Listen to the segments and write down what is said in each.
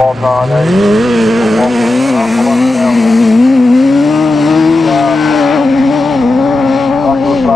Walk on it. Walk on it.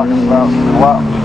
Back about laps. One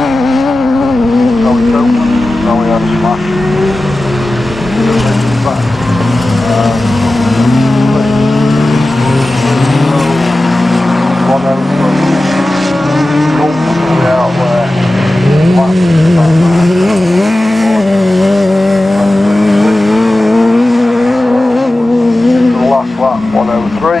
103.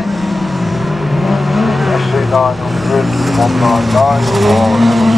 SC 900, 199.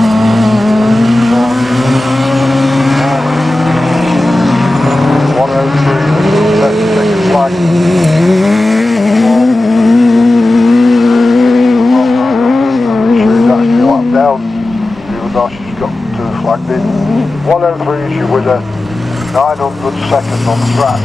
103, second flag. She's actually lapped down, got two flagged in. 103 she with a 900 second on the track.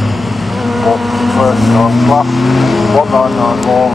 But first on lap, 199 more.